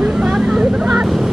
Lollipop, lollipop.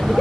あ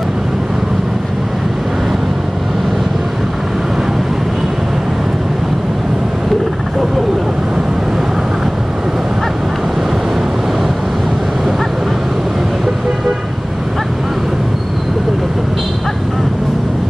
っ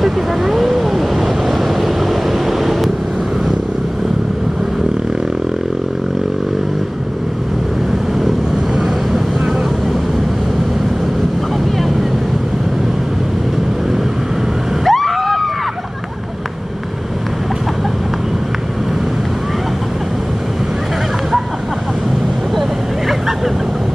時じゃない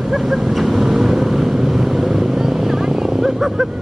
Ha ha ha!